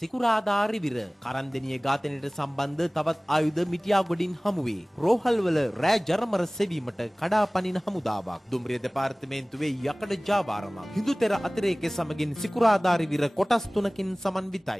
සිකුරාදාරිවිර කරන්දෙනිය ඝාතනයට සම්බන්ධ තවත් ආයුධ මිටියාගොඩින් හමුවේ. රෝහල්වල රෑ ජරමර සෙවීමට කඩාපනින හමුදාවක්. දුම්රිය දෙපාර්තමේන්තුවේ යකඩ ජාවාරමක්. හිඳුතෙර අතිරේකය සමගින් සිකුරාදාරිවිර කොටස් තුනකින් සමන්විතයි.